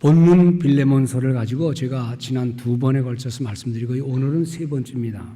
본문 빌레몬서를 가지고 제가 지난 두 번에 걸쳐서 말씀드리고 오늘은 세 번째입니다.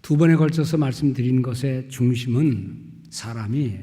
두 번에 걸쳐서 말씀드린 것의 중심은 사람이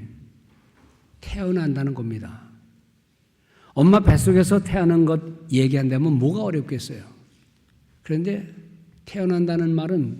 태어난다는 겁니다. 엄마 뱃속에서 태어난 것 얘기한다면 뭐가 어렵겠어요? 그런데 태어난다는 말은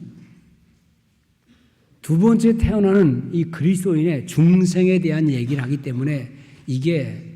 두 번째 태어나는 이 그리스도인의 중생에 대한 얘기를 하기 때문에 이게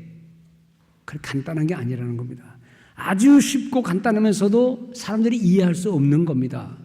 그렇게 간단한 게 아니라는 겁니다. 아주 쉽고 간단하면서도 사람들이 이해할 수 없는 겁니다.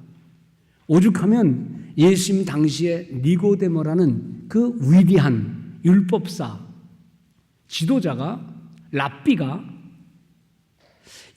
오죽하면 예수님 당시에 니고데모라는 그 위대한 율법사 지도자가 랍비가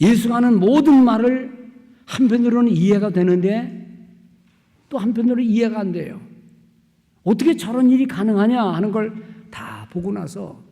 예수가 하는 모든 말을 한편으로는 이해가 되는데 또 한편으로는 이해가 안 돼요. 어떻게 저런 일이 가능하냐 하는 걸 다 보고 나서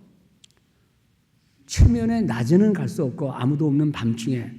최면에 낮에는 갈 수 없고 아무도 없는 밤중에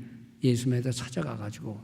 예수님에다 찾아가 가지고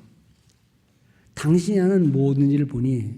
당신이 하는 모든 일을 보니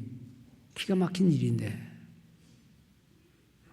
기가 막힌 일인데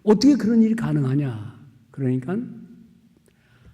어떻게 그런 일이 가능하냐? 그러니까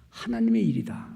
하나님의 일이다.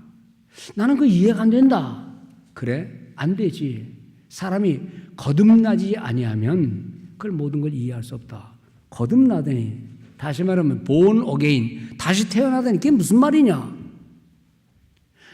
나는 그 이해가 안 된다. 그래? 안 되지. 사람이 거듭나지 아니하면 그걸 모든 걸 이해할 수 없다. 거듭나더니 다시 말하면 본 어게인 다시 태어나다니 그게 무슨 말이냐?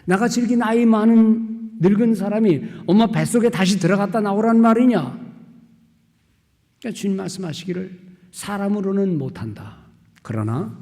나같이 이렇게 나이 많은 늙은 사람이 엄마 뱃속에 다시 들어갔다 나오란 말이냐? 그러니까 주님 말씀하시기를 사람으로는 못한다. 그러나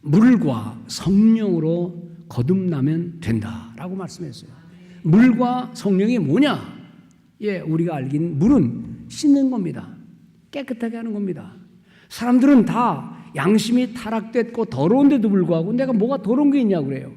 물과 성령으로 거듭나면 된다라고 말씀했어요. 물과 성령이 뭐냐? 예, 우리가 알긴 물은 씻는 겁니다. 깨끗하게 하는 겁니다. 사람들은 다 양심이 타락됐고 더러운데도 불구하고 내가 뭐가 더러운 게 있냐고 그래요.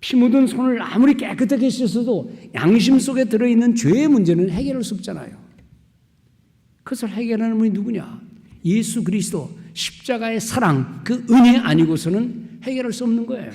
피 묻은 손을 아무리 깨끗하게 씻어도 양심 속에 들어있는 죄의 문제는 해결할 수 없잖아요. 그것을 해결하는 분이 누구냐? 예수 그리스도 십자가의 사랑 그 은혜 아니고서는 해결할 수 없는 거예요.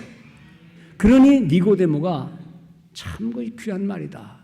그러니 니고데모가 참 귀한 말이다.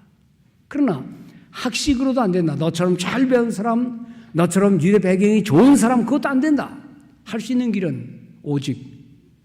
그러나 학식으로도 안 된다. 너처럼 잘 배운 사람, 너처럼 유대 배경이 좋은 사람 그것도 안 된다. 할 수 있는 길은 오직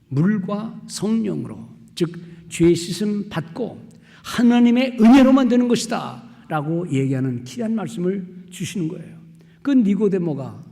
물과 성령으로 즉 죄 씻음 받고 하나님의 은혜로만 되는 것이다. 라고 얘기하는 귀한 말씀을 주시는 거예요. 그 니고데모가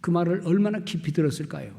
그 말을 얼마나 깊이 들었을까요?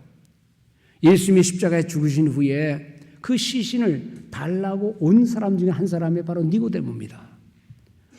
예수님이 십자가에 죽으신 후에 그 시신을 달라고 온 사람 중에 한 사람이 바로 니고데모입니다.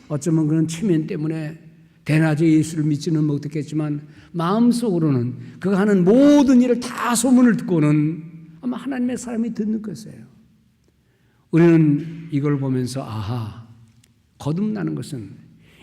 어쩌면 그런 체면 때문에 대낮에 예수를 믿지는 못했겠지만 마음속으로는 그가 하는 모든 일을 다 소문을 듣고는 아마 하나님의 사람이 듣는 것이에요. 우리는 이걸 보면서 아하 거듭나는 것은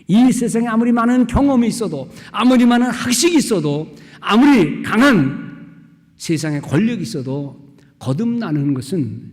이 세상에 아무리 많은 경험이 있어도 아무리 많은 학식이 있어도 아무리 강한 세상에 권력이 있어도 거듭나는 것은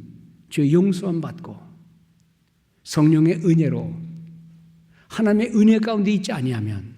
죄 용서함 받고 성령의 은혜로 하나님의 은혜 가운데 있지 아니하면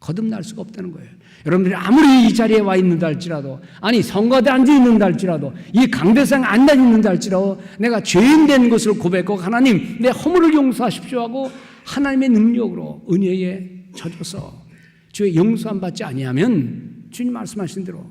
거듭날 수가 없다는 거예요. 여러분들이 아무리 이 자리에 와 있는다 할지라도 아니 성가대 앉아 있는다 할지라도 이 강대상 앉아 있는다 할지라도 내가 죄인 된 것을 고백하고 하나님 내 허물을 용서하십시오 하고 하나님의 능력으로 은혜에 젖어서 주의 용서함 받지 아니하면 주님 말씀하신 대로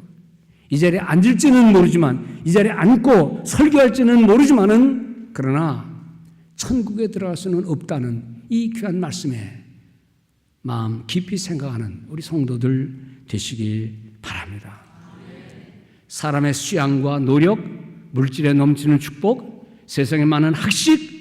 이 자리에 앉을지는 모르지만 이 자리에 앉고 설교할지는 모르지만은 그러나 천국에 들어갈 수는 없다는 이 귀한 말씀에 마음 깊이 생각하는 우리 성도들 되시기 바랍니다. 사람의 수양과 노력, 물질에 넘치는 축복, 세상에 많은 학식,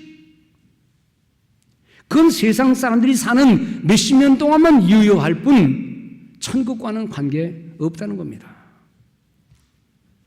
그건 세상 사람들이 사는 몇십 년 동안만 유효할 뿐 천국과는 관계 없다는 겁니다.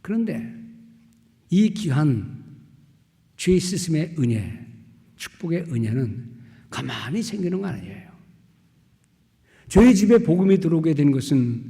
그런데 이 귀한 죄 씻음의 은혜, 축복의 은혜는 가만히 생기는 거 아니에요. 저희 집에 복음이 들어오게 된 것은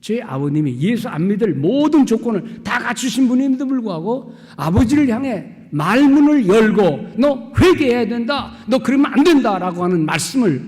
제 아버님이 예수 안 믿을 모든 조건을 다 갖추신 분임에도 불구하고 아버지를 향해 말문을 열고 너 회개해야 된다. 너 그러면 안 된다라고 하는 말씀을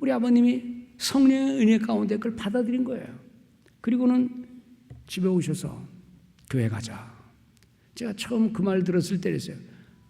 우리 아버님이 성령의 은혜 가운데 그걸 받아들인 거예요. 그리고는 집에 오셔서 교회 가자. 제가 처음 그 말 들었을 때 그랬어요.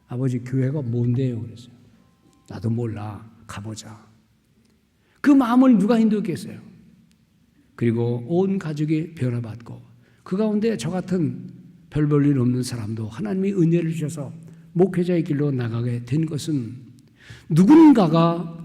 아버지 교회가 뭔데요? 그랬어요. 나도 몰라. 가보자. 그 마음을 누가 인도했겠어요? 그리고 온 가족이 변화받고 그 가운데 저 같은 별 볼 일 없는 사람도 하나님이 은혜를 주셔서 목회자의 길로 나가게 된 것은 누군가가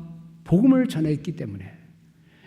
복음을 전했기 때문에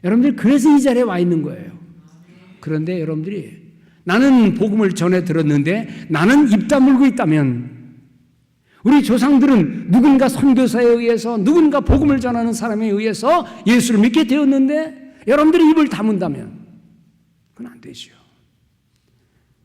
여러분들 그래서 이 자리에 와 있는 거예요. 그런데 여러분들이 나는 복음을 전해 들었는데 나는 입 다물고 있다면 우리 조상들은 누군가 선교사에 의해서 누군가 복음을 전하는 사람에 의해서 예수를 믿게 되었는데 여러분들이 입을 다문다면 그건 안 되죠.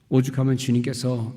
오죽하면 주님께서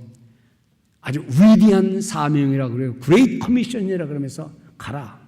아주 위대한 사명이라 그래요. 그레이트 커미션이라 그러면서 가라.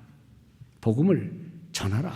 복음을 전하라.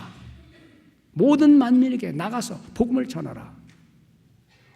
모든 만민에게 나가서 복음을 전하라.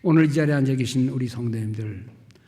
오늘 이 자리에 앉아 계신 우리 성도님들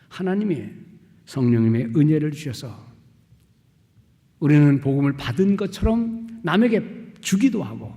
하나님이 성령님의 은혜를 주셔서 우리는 복음을 받은 것처럼 남에게 주기도 하고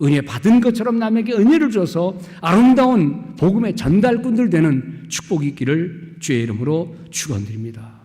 은혜 받은 것처럼 남에게 은혜를 줘서 아름다운 복음의 전달꾼들 되는 축복이 있기를 주의 이름으로 축원드립니다.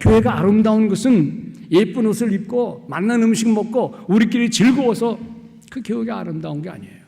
교회가 아름다운 것은 예쁜 옷을 입고 맛난 음식 먹고 우리끼리 즐거워서 그 교회가 아름다운 게 아니에요.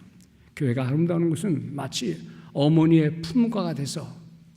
교회가 아름다운 것은 마치 어머니의 품과가 돼서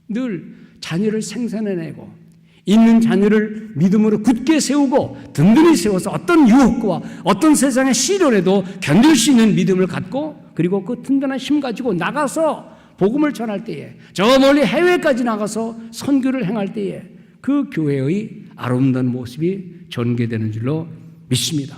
늘 자녀를 생산해내고 있는 자녀를 믿음으로 굳게 세우고 든든히 세워서 어떤 유혹과 어떤 세상의 시련에도 견딜 수 있는 믿음을 갖고 그리고 그 든든한 힘 가지고 나가서 복음을 전할 때에 저 멀리 해외까지 나가서 선교를 행할 때에 그 교회의 아름다운 모습이 전개되는 줄로 믿습니다.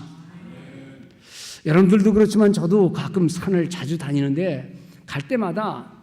여러분들도 그렇지만 저도 가끔 산을 자주 다니는데 갈 때마다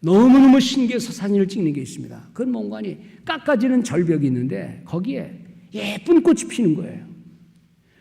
너무너무 신기해서 사진을 찍는 게 있습니다. 뭔가 니 깎아지는 절벽이 있는데 거기에 예쁜 꽃이 피는 거예요.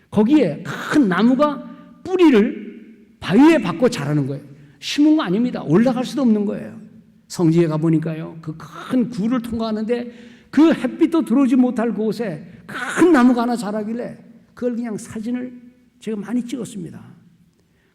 거기에 큰 나무가 뿌리를 바위에 박고 자라는 거예요. 심은 거 아닙니다. 올라갈 수도 없는 거예요. 성지에 가보니까요. 그큰 굴을 통과하는데 그 햇빛도 들어오지 못할 곳에 큰 나무가 하나 자라길래 그걸 그냥 사진을 제가 많이 찍었습니다.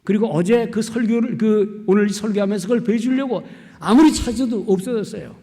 그리고 어제 그 설교를 그 오늘 설교하면서 그걸 보여주려고 아무리 찾아도 없어졌어요.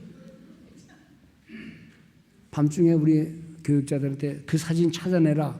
밤중에 우리 교육자들한테 그 사진 찾아내라.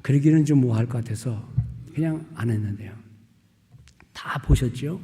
그러기는 좀 뭐할 것 같아서 그냥 안 했는데요. 다 보셨죠?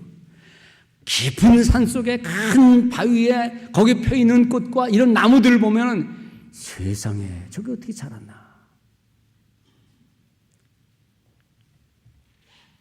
깊은 산 속에 큰 바위에 거기 펴 있는 꽃과 이런 나무들을 보면 세상에 저게 어떻게 자랐나?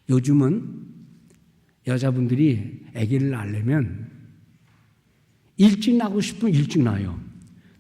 요즘은 여자분들이 아기를 낳으려면 일찍 나고 싶으면 일찍 나요.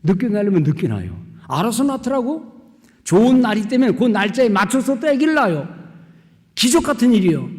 늦게 낳으려면 늦게 나요. 알아서 낳더라고. 좋은 날이 때문에 그 날짜에 맞춰서 또 아기를 낳아요. 기적 같은 일이요.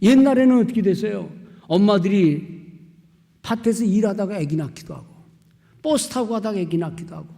옛날에는 어떻게 됐어요? 엄마들이 밭에서 일하다가 아기 낳기도 하고 버스 타고 가다가 아기 낳기도 하고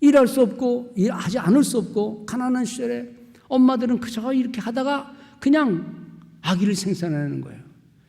일할 수 없고 일하지 않을 수 없고 가난한 시절에 엄마들은 그저 이렇게 하다가 그냥 아기를 생산하는 거예요.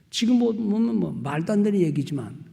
지금 보면 뭐, 뭐 말도 안 되는 얘기지만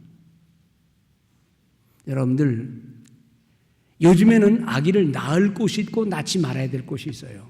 여러분들 요즘에는 아기를 낳을 곳이 있고 낳지 말아야 될 곳이 있어요.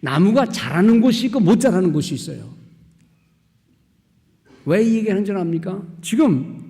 나무가 자라는 곳이 있고 못 자라는 곳이 있어요. 왜 이 얘기를 하는 줄 압니까? 지금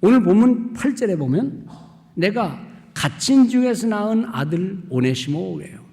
오늘 본문 8절에 보면 내가 갇힌 중에서 낳은 아들 오네시모예요.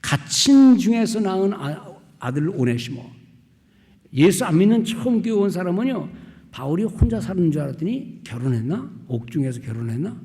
갇힌 중에서 낳은 아, 들 오네시모. 예수 안 믿는 처음 교회 온 사람은요. 바울이 혼자 사는 줄 알았더니 결혼했나? 옥중에서 결혼했나?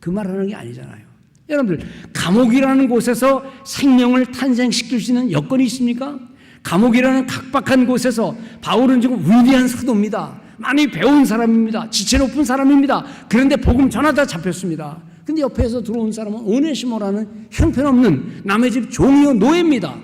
그 말 하는 게 아니잖아요. 여러분들 감옥이라는 곳에서 생명을 탄생시킬 수 있는 여건이 있습니까? 감옥이라는 각박한 곳에서 바울은 지금 위대한 사도입니다. 많이 배운 사람입니다. 지체 높은 사람입니다. 그런데 복음 전하다 잡혔습니다. 근데 옆에서 들어온 사람은 오네시모라는 형편없는 남의 집 종이요 노예입니다.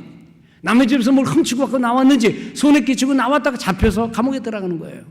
남의 집에서 뭘 훔치고 갖고 나왔는지 손에 끼치고 나왔다가 잡혀서 감옥에 들어가는 거예요.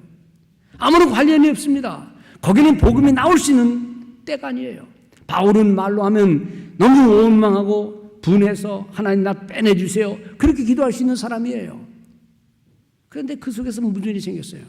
아무런 관련이 없습니다. 거기는 복음이 나올 수 있는 때가 아니에요. 바울은 말로 하면 너무 원망하고 분해서 하나님 나 빼내주세요. 그렇게 기도할 수 있는 사람이에요. 그런데 그 속에서 무슨 일이 생겼어요?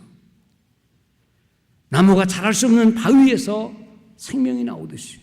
나무가 자랄 수 없는 바위에서 생명이 나오듯이.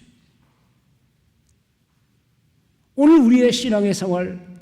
오늘 우리의 신앙의 생활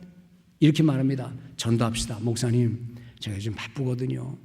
이렇게 말합니다. 전도합시다. 목사님, 제가 좀 바쁘거든요.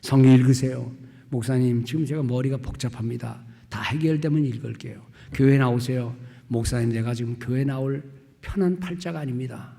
성경 읽으세요. 목사님, 지금 제가 머리가 복잡합니다. 다 해결되면 읽을게요. 교회 나오세요. 목사님, 내가 지금 교회 나올 편한 팔자가 아닙니다.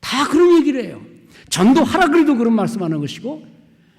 다 그런 얘기를 해요. 전도하라 그래도 그런 말씀하는 것이고,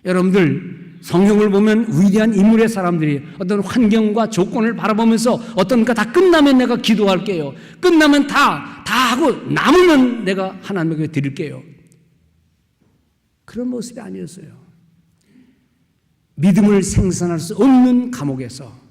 여러분들, 성경을 보면 위대한 인물의 사람들이 어떤 환경과 조건을 바라보면서 어떤 거다 끝나면 내가 기도할게요. 끝나면 다, 다 하고 남으면 내가 하나님에게 드릴게요. 그런 모습이 아니었어요. 믿음을 생산할 수 없는 감옥에서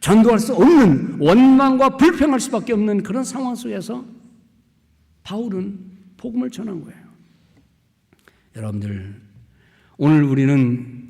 전도할 수 없는 원망과 불평할 수밖에 없는 그런 상황 속에서 바울은 복음을 전한 거예요. 여러분들, 오늘 우리는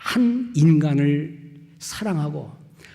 한 인간을 사랑하고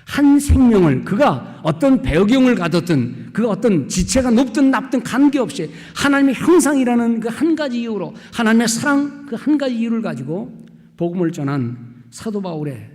한 생명을 그가 어떤 배경을 가졌든 그 어떤 지체가 높든 낮든 관계없이 하나님의 형상이라는 그 한 가지 이유로 하나님의 사랑 그 한 가지 이유를 가지고 복음을 전한 사도 바울의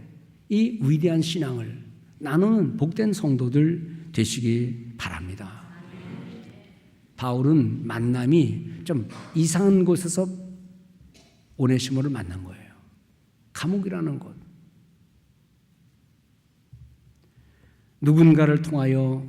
이 위대한 신앙을 나누는 복된 성도들 되시기 바랍니다. 바울은 만남이 좀 이상한 곳에서 오네시모를 만난 거예요. 감옥이라는 곳. 누군가를 통하여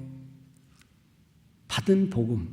받은 복음.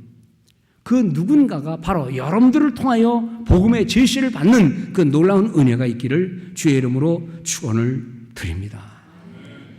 그 누군가가 바로 여러분들을 통하여 복음의 제시를 받는 그 놀라운 은혜가 있기를 주의 이름으로 축원을 드립니다.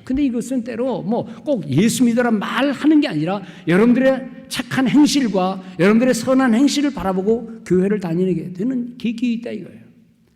근데 이것은 때로 뭐 꼭 예수 믿으라 말하는 게 아니라 여러분들의 착한 행실과 여러분들의 선한 행실을 바라보고 교회를 다니게 되는 계기 있다 이거예요.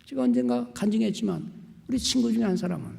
제가 언젠가 간증했지만 우리 친구 중에 한 사람은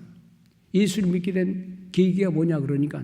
예수를 믿게 된 계기가 뭐냐 그러니까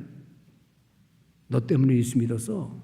너 때문에 예수 믿었어.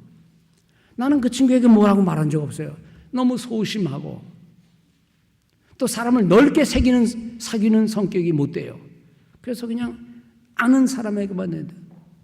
나는 그 친구에게 뭐라고 말한 적 없어요. 너무 소심하고 또 사람을 넓게 새기는 사귀는 성격이 못 돼요. 그래서 그냥 아는 사람에게만 해.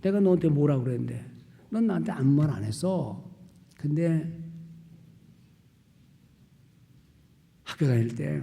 내가 너한테 뭐라 그랬는데 넌 나한테 아무 말 안 했어. 근데 학교 다닐 때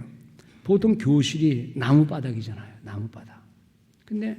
보통 교실이 나무 바닥이잖아요. 나무 바닥. 근데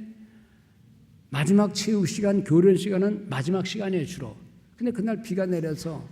마지막 체육 시간, 교련 시간은 마지막 시간이에요, 주로. 근데 그날 비가 내려서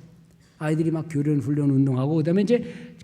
아이들이 막 교련 훈련 운동하고 그다음에 이제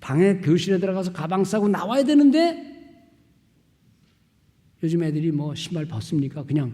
방에 교실에 들어가서 가방 싸고 나와야 되는데 요즘 애들이 뭐 신발 벗습니까? 그냥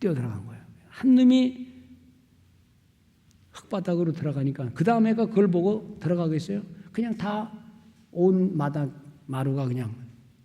뛰어 들어간 거예요. 한 놈이 흙바닥으로 들어가니까 그 다음 애가 그걸 보고 들어가겠어요? 그냥 다 온 마당 마루가 그냥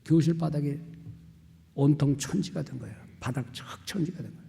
교실 바닥에 온통 천지가 된 거예요. 바닥 흑천지가 된 거예요.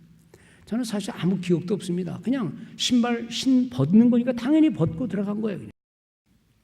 저는 사실 아무 기억도 없습니다. 그냥 신발 신 벗는 거니까 당연히 벗고 들어간 거예요. 그냥.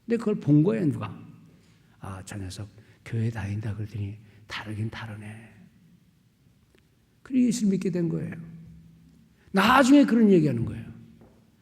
근데 그걸 본 거예요, 누가? 아, 저 녀석 교회 다닌다 그러더니 다르긴 다르네. 그리고 예수 믿게 된 거예요. 나중에 그런 얘기하는 거예요.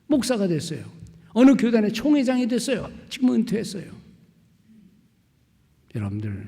목사가 됐어요. 어느 교단의 총회장이 됐어요. 지금 은퇴했어요. 여러분들,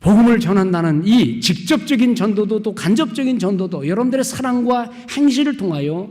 복음을 전한다는 이 직접적인 전도도 또 간접적인 전도도 여러분들의 사랑과 행실을 통하여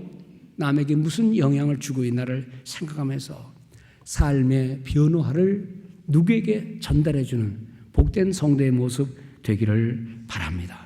남에게 무슨 영향을 주고 있나를 생각하면서 삶의 변화를 누구에게 전달해 주는 복된 성도의 모습 되기를 바랍니다.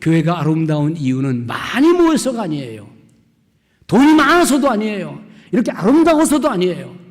교회가 아름다운 이유는 많이 모여서가 아니에요. 돈이 많아서도 아니에요. 이렇게 아름다워서도 아니에요.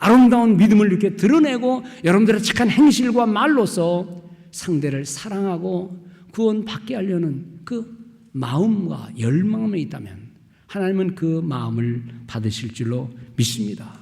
아름다운 믿음을 이렇게 드러내고 여러분들의 착한 행실과 말로서 상대를 사랑하고 구원받게 하려는 그 마음과 열망이 있다면 하나님은 그 마음을 받으실 줄로 믿습니다.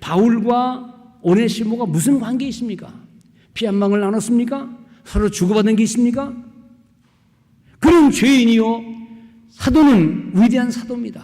바울과 오네시모가 무슨 관계 있습니까? 피 한 방울 나눴습니까? 서로 주고받은 게 있습니까? 그런 죄인이요. 사도는 위대한 사도입니다.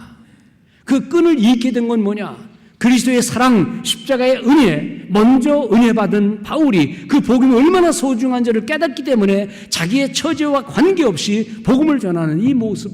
그 끈을 잃게 된 건 뭐냐? 그리스도의 사랑, 십자가의 은혜, 먼저 은혜 받은 바울이 그 복음이 얼마나 소중한지를 깨닫기 때문에 자기의 처지와 관계없이 복음을 전하는 이 모습.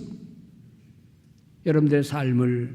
여러분들의 삶을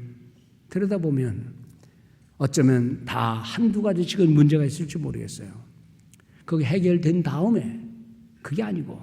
들여다보면 어쩌면 다 한두 가지 지금 문제가 있을지 모르겠어요. 그게 해결된 다음에 그게 아니고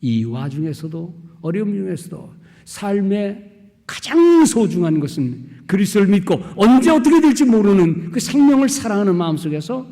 이 와중에서도 어려움 중에서도 삶의 가장 소중한 것은 그리스도를 믿고 언제 어떻게 될지 모르는 그 생명을 사랑하는 마음 속에서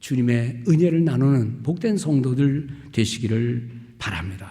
주님의 은혜를 나누는 복된 성도들 되시기를 바랍니다.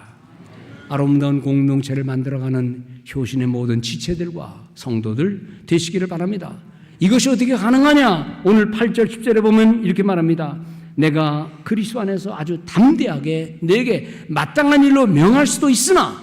아름다운 공동체를 만들어가는 효신의 모든 지체들과 성도들 되시기를 바랍니다. 이것이 어떻게 가능하냐? 오늘 8절 10절에 보면 이렇게 말합니다. 내가 그리스도 안에서 아주 담대하게 내게 마땅한 일로 명할 수도 있으나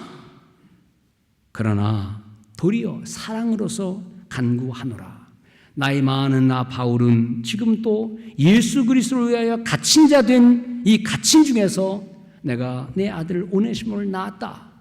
그러나 도리어 사랑으로서 간구하노라. 나이 많은 나 바울은 지금 또 예수 그리스도를 위하여 갇힌 자 된 이 갇힌 중에서 내가 내 아들 오네시모를 낳았다.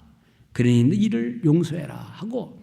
그러니 이를 용서해라 하고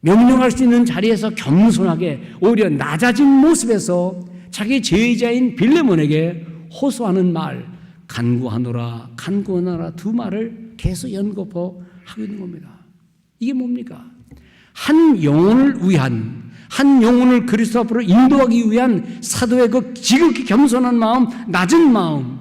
명령할 수 있는 자리에서 겸손하게 오히려 낮아진 모습에서 자기 제자인 빌레몬에게 호소하는 말 간구하노라 간구하노라 두 말을 계속 연거푸 하고 있는 겁니다. 이게 뭡니까? 한 영혼을 위한 한 영혼을 그리스도 앞으로 인도하기 위한 사도의 그 지극히 겸손한 마음, 낮은 마음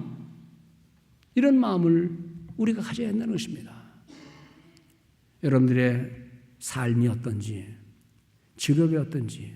이런 마음을 우리가 가져야 한다는 것입니다. 여러분들의 삶이 어떤지, 직업이 어떤지,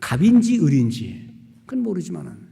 갑인지 을인지 그건 모르지만은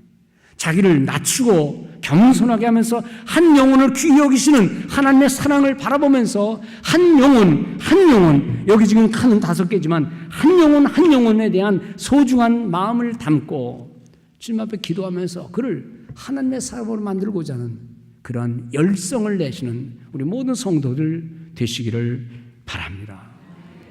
자기를 낮추고 겸손하게 하면서 한 영혼을 귀히 여기시는 하나님의 사랑을 바라보면서 한 영혼, 한 영혼, 여기 지금 칸은 다섯 개지만 한 영혼, 한 영혼에 대한 소중한 마음을 담고 주님 앞에 기도하면서 그를 하나님의 사람으로 만들고자 하는 그러한 열성을 내시는 우리 모든 성도들 되시기를 바랍니다.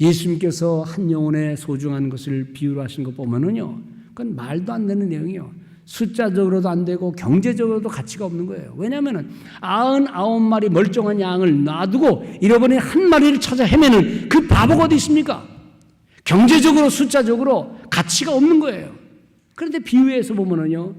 예수님께서 한 영혼의 소중한 것을 비유로 하신 것 보면은요, 그건 말도 안 되는 내용이요. 숫자적으로도 안 되고 경제적으로도 가치가 없는 거예요. 왜냐하면 아흔아홉 마리 멀쩡한 양을 놔두고 잃어버린 한 마리를 찾아 헤매는 그 바보가 어디 있습니까? 경제적으로 숫자적으로 가치가 없는 거예요. 그런데 비유에서 보면은요,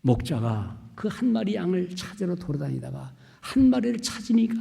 목자가 그 한 마리 양을 찾으러 돌아다니다가 한 마리를 찾으니까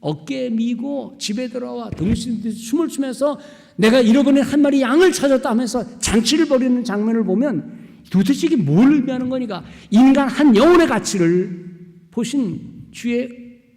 어깨에 미고 집에 들어와 등신 춤을 추면서 내가 잃어버린 한 마리 양을 찾았다 하면서 잔치를 벌이는 장면을 보면 도대체 이게 뭘 의미하는 거니까 인간 한 영혼의 가치를 보신 주의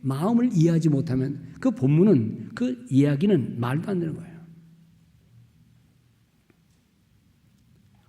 마음을 이해하지 못하면 그 본문은 그 이야기는 말도 안 되는 거예요.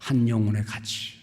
한 영혼의 가치.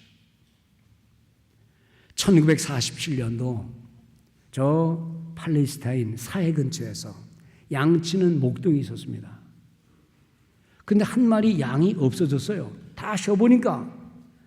1947년도 저 팔레스타인 사해 근처에서 양치는 목동이 있었습니다. 근데 한 마리 양이 없어졌어요. 다 쉬어보니까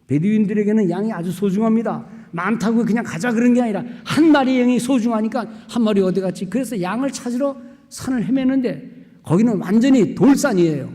베두인들에게는 양이 아주 소중합니다. 많다고 그냥 가자 그런 게 아니라 한 마리 양이 소중하니까 한 마리 어디 갔지? 그래서 양을 찾으러 산을 헤매는데 거기는 완전히 돌산이에요.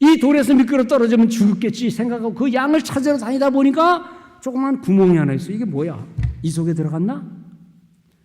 이 돌에서 미끄러 떨어지면 죽겠지 생각하고 그 양을 찾으러 다니다 보니까 조그만 구멍이 하나 있어. 이게 뭐야? 이 속에 들어갔나?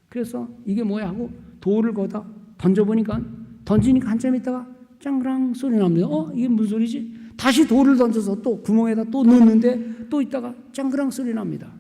그래서 이게 뭐야 하고 돌을 거다 던져 보니까 던지니까 한참 있다가 짱그랑 소리 납니다. 어? 이게 무슨 소리지? 다시 돌을 던져서 또 구멍에다 또 넣는데 또 있다가 짱그랑 소리 납니다.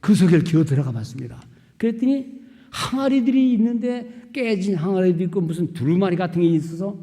그 속에 기어 들어가 봤습니다. 그랬더니 항아리들이 있는데 깨진 항아리도 있고 무슨 두루마리 같은 게 있어서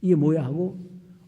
이게 뭐야 하고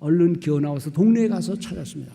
얼른 기어 나와서 동네에 가서 찾았습니다.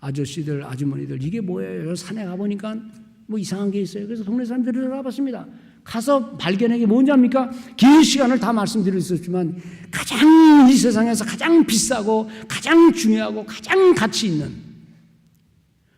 아저씨들, 아주머니들 이게 뭐예요? 산에 가보니까 뭐 이상한 게 있어요. 그래서 동네 사람들이 들어가봤습니다. 가서 발견한 게 뭔지 압니까? 긴 시간을 다 말씀드릴 수 있지만 가장 이 세상에서 가장 비싸고 가장 중요하고 가장 가치 있는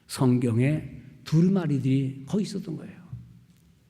성경의 두루마리들이 거기 있었던 거예요.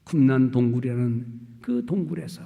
쿰난 동굴이라는 그 동굴에서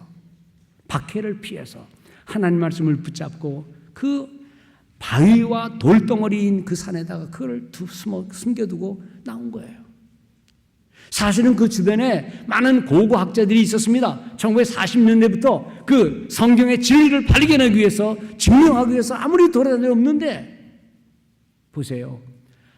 박해를 피해서 하나님 말씀을 붙잡고 그 바위와 돌덩어리인 그 산에다가 그걸 숨겨두고 나온 거예요. 사실은 그 주변에 많은 고고학자들이 있었습니다. 1940년대부터 그 성경의 진리를 발견하기 위해서 증명하기 위해서 아무리 돌아다니 없는데 보세요.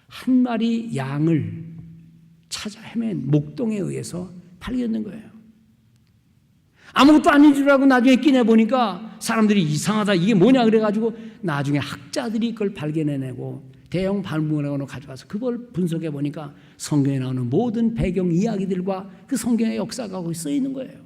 한 마리 양을 찾아 헤맨 목동에 의해서 발견된 거예요. 아무것도 아닌 줄 알고 나중에 끼내 보니까 사람들이 이상하다 이게 뭐냐 그래가지고 나중에 학자들이 그걸 발견해내고 대형 발문학원으로 가져가서 그걸 분석해 보니까 성경에 나오는 모든 배경 이야기들과 그 성경의 역사가 거기 써 있는 거예요.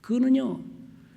그거는요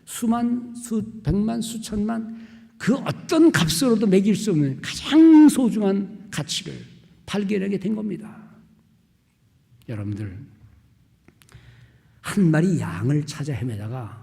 수만 수 백만 수천만 그 어떤 값으로도 매길 수 없는 가장 소중한 가치를 발견하게 된 겁니다. 여러분들 한 마리 양을 찾아 헤매다가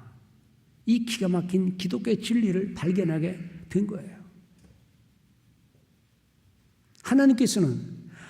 이 기가 막힌 기독교의 진리를 발견하게 된 거예요. 하나님께서는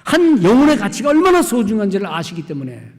한 영혼의 가치가 얼마나 소중한지를 아시기 때문에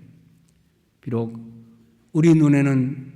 비록 우리 눈에는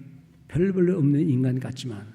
별볼 없는 인간 같지만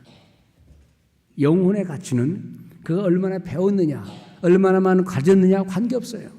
영혼의 가치는 그가 얼마나 배웠느냐, 얼마나 많은 가졌느냐 관계없어요.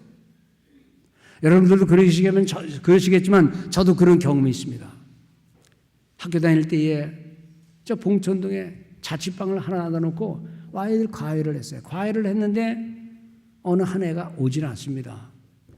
여러분들도 그러시겠면 저, 그러시겠지만 저도 그런 경험이 있습니다. 학교 다닐 때에 저 봉천동에 자취방을 하나 놔놓고 아이들 과외를 했어요. 과외를 했는데 어느 한 애가 오질 않습니다.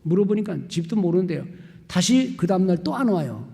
물어보니까 집도 모르는데요. 다시 그 다음날 또 안 와요.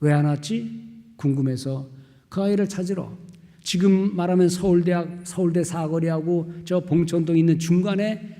왜 안 왔지? 궁금해서 그 아이를 찾으러 지금 말하면 서울대학 서울대 사거리하고 저 봉천동 있는 중간에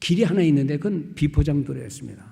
길이 하나 있는데 그건 비포장 도로였습니다.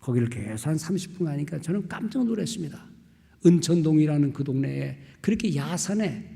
거기를 계속 한 30분 가니까 저는 깜짝 놀랐습니다. 은천동이라는 그 동네에 그렇게 야산에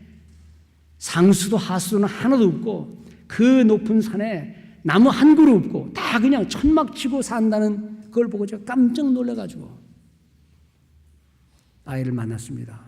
상수도 하수도는 하나도 없고 그 높은 산에 나무 한 그루 없고 다 그냥 천막 치고 산다는 그걸 보고 제가 깜짝 놀래가지고 아이를 만났습니다.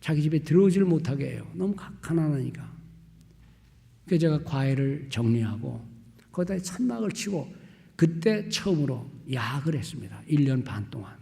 자기 집에 들어오지를 못하게 해요. 너무 가- 가난하니까. 그래서 제가 과외를 정리하고 거기다 천막을 치고 그때 처음으로 야학을 했습니다. 1년 반 동안.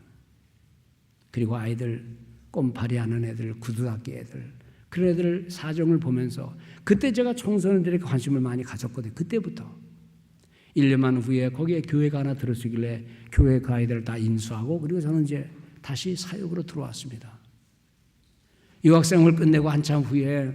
그리고 아이들 꼼파리 하는 애들, 구두닦이 애들 그런 애들 사정을 보면서 그때 제가 청소년들에게 관심을 많이 가졌거든요. 그때부터 1년만 후에 거기에 교회가 하나 들어서길래 교회 그 아이들을 다 인수하고 그리고 저는 이제 다시 사역으로 들어왔습니다. 유학생을 끝내고 한참 후에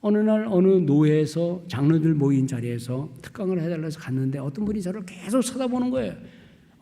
어느 날 어느 노예에서 장로들 모인 자리에서 특강을 해달라 해서 갔는데 어떤 분이 저를 계속 쳐다보는 거예요.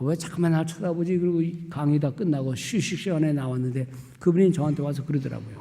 왜 자꾸만 날 쳐다보지? 그리고 이 강의 다 끝나고 휴식 시간에 나왔는데 그분이 저한테 와서 그러더라고요.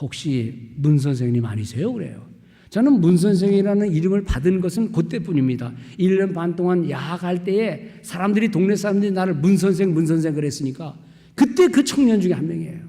혹시 문 선생님 아니세요? 그래요. 저는 문 선생이라는 이름을 받은 것은 그때뿐입니다. 1년 반 동안 야학할 때에 사람들이 동네 사람들이 나를 문 선생 문 선생 그랬으니까 그때 그 청년 중에 한 명이에요.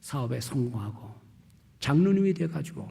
사업에 성공하고 장로님이 돼 가지고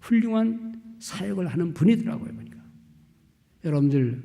훌륭한 사역을 하는 분이더라고요, 보니까. 여러분들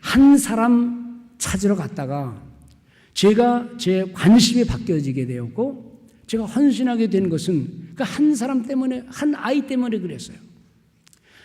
한 사람 찾으러 갔다가 제가 제 관심이 바뀌어지게 되었고 제가 헌신하게 된 것은 그한 사람 때문에 한 아이 때문에 그랬어요.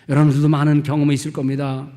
여러분들도 많은 경험이 있을 겁니다.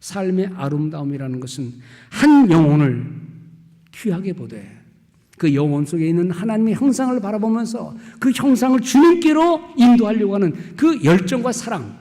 삶의 아름다움이라는 것은 한 영혼을 귀하게 보되 그 영혼 속에 있는 하나님의 형상을 바라보면서 그 형상을 주님께로 인도하려고 하는 그 열정과 사랑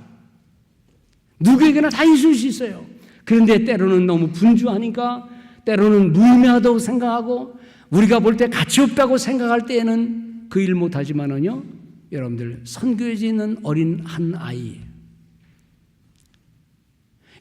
누구에게나 다 있을 수 있어요. 그런데 때로는 너무 분주하니까 때로는 무의미하다고 생각하고 우리가 볼 때 가치 없다고 생각할 때에는 그 일 못하지만은요 여러분들 선교에 있는 어린 한 아이.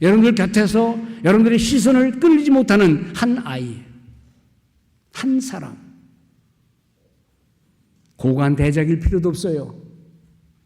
여러분들 곁에서 여러분들의 시선을 끌리지 못하는 한 아이. 한 사람. 고관 대작일 필요도 없어요.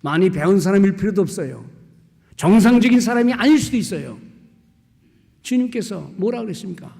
많이 배운 사람일 필요도 없어요. 정상적인 사람이 아닐 수도 있어요. 주님께서 뭐라 그랬습니까?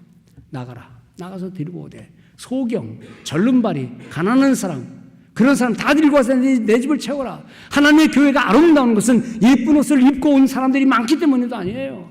나가라. 나가서 데리고 오되. 소경, 절름발이, 가난한 사람, 그런 사람 다 데리고 와서 내, 내 집을 채워라. 하나님의 교회가 아름다운 것은 예쁜 옷을 입고 온 사람들이 많기 때문에도 아니에요.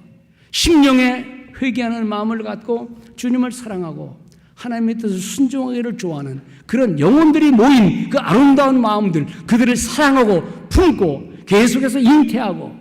심령에 회개하는 마음을 갖고 주님을 사랑하고 하나님의 뜻을 순종하기를 좋아하는 그런 영혼들이 모인 그 아름다운 마음들, 그들을 사랑하고 품고 계속해서 잉태하고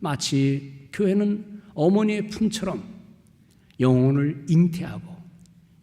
마치 교회는 어머니의 품처럼 영혼을 잉태하고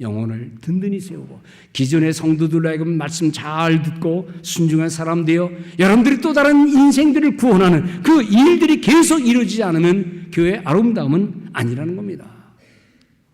영혼을 든든히 세우고 기존의 성도들로 하여금 말씀 잘 듣고 순종한 사람 되어 여러분들이 또 다른 인생들을 구원하는 그 일들이 계속 이루어지지 않으면 교회의 아름다움은 아니라는 겁니다.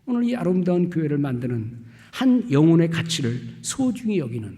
오늘 이 아름다운 교회를 만드는 한 영혼의 가치를 소중히 여기는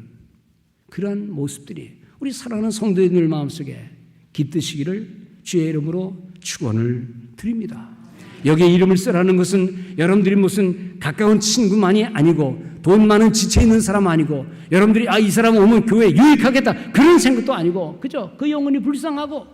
그러한 모습들이 우리 사랑하는 성도들 마음속에 깃드시기를 주의 이름으로 축원을 드립니다. 여기에 이름을 쓰라는 것은 여러분들이 무슨 가까운 친구만이 아니고 돈 많은 지체 있는 사람 아니고 여러분들이 아 이 사람 오면 교회 유익하겠다 그런 생각도 아니고 그죠? 그 영혼이 불쌍하고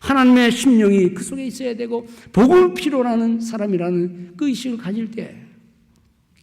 하나님의 심령이 그 속에 있어야 되고 복을 필요로 하는 사람이라는 그 의식을 가질 때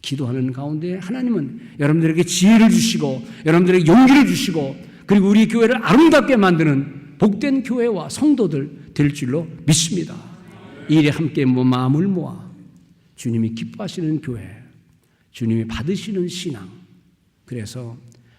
기도하는 가운데 하나님은 여러분들에게 지혜를 주시고 여러분들에게 용기를 주시고 그리고 우리 교회를 아름답게 만드는 복된 교회와 성도들 될 줄로 믿습니다. 이 일에 함께 뭐 마음을 모아 주님이 기뻐하시는 교회, 주님이 받으시는 신앙, 그래서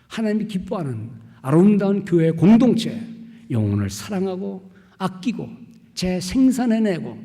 하나님이 기뻐하는 아름다운 교회 공동체, 영혼을 사랑하고 아끼고 재생산해내고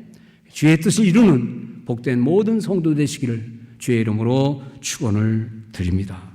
주의 뜻을 이루는 복된 모든 성도 되시기를 주의 이름으로 축원을 드립니다.